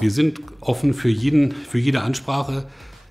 Wir sind offen für, jeden, für jede Ansprache.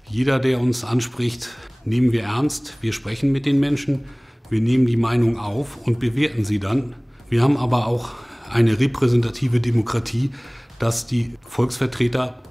Jeder, der uns anspricht, nehmen wir ernst. Wir sprechen mit den Menschen. Wir nehmen die Meinung auf und bewerten sie dann. Wir haben aber auch eine repräsentative Demokratie, dass die Volksvertreter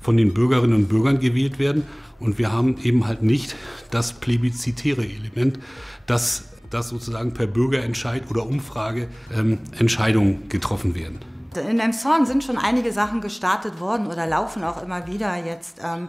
von den Bürgerinnen und Bürgern gewählt werden. Und wir haben eben halt nicht das plebiszitäre Element, dass, dass sozusagen per Bürgerentscheid oder Umfrage ähm, Entscheidungen getroffen werden. In Emshorn sind schon einige Sachen gestartet worden oder laufen auch immer wieder jetzt. Ähm,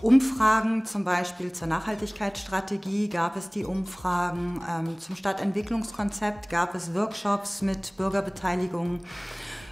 Umfragen zum Beispiel zur Nachhaltigkeitsstrategie gab es die Umfragen, ähm, zum Stadtentwicklungskonzept gab es Workshops mit Bürgerbeteiligung.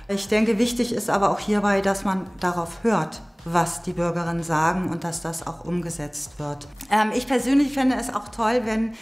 Ich denke, wichtig ist aber auch hierbei, dass man darauf hört, was die Bürgerinnen sagen und dass das auch umgesetzt wird. Ähm, ich persönlich fände es auch toll, wenn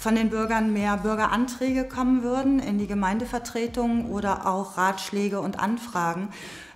von den Bürgern mehr Bürgeranträge kommen würden in die Gemeindevertretung oder auch Ratschläge und Anfragen.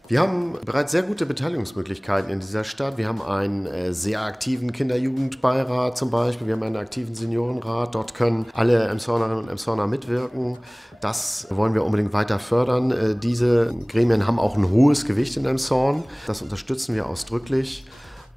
Wir haben bereits sehr gute Beteiligungsmöglichkeiten in dieser Stadt. Wir haben einen äh, sehr aktiven Kinder-Jugendbeirat zum Beispiel. Wir haben einen aktiven Seniorenrat. Dort können alle Emshornerinnen und Emshorner mitwirken. Das wollen wir unbedingt weiter fördern. Äh, diese Gremien haben auch ein hohes Gewicht in Emshorn. Das unterstützen wir ausdrücklich.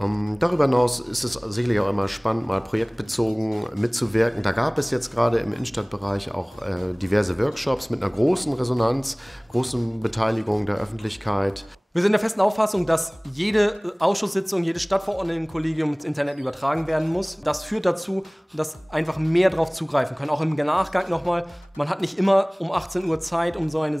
Ähm, darüber hinaus ist es sicherlich auch immer spannend, mal projektbezogen mitzuwirken. Da gab es jetzt gerade im Innenstadtbereich auch äh, diverse Workshops mit einer großen Resonanz, großen Beteiligung der Öffentlichkeit. Wir sind der festen Auffassung, dass jede Ausschusssitzung, jedes Stadtverordnetenkollegium ins Internet übertragen werden muss. Das führt dazu, dass einfach mehr darauf zugreifen können. Auch im Nachgang nochmal, man hat nicht immer um 18 Uhr Zeit, um so eine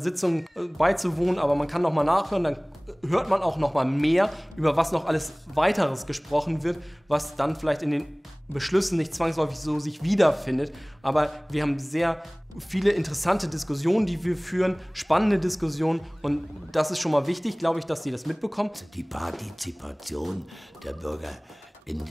Sitzung äh, beizuwohnen, aber man kann nochmal nachhören, dann hört man auch nochmal mehr, über was noch alles weiteres gesprochen wird, was dann vielleicht in den Beschlüssen nicht zwangsläufig so sich wiederfindet. Aber wir haben sehr viele interessante Diskussionen, die wir führen, spannende Diskussionen und das ist schon mal wichtig, glaube ich, dass die das mitbekommen. Die Partizipation der Bürger in,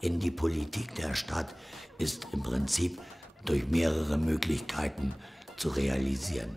in die Politik der Stadt ist im Prinzip durch mehrere Möglichkeiten zu realisieren.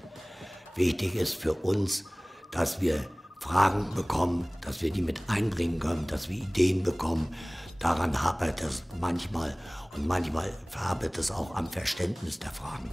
Wichtig ist für uns, dass wir Fragen bekommen, dass wir die mit einbringen können, dass wir Ideen bekommen, Daran hapert es manchmal und manchmal hapert es auch am Verständnis der Fragen.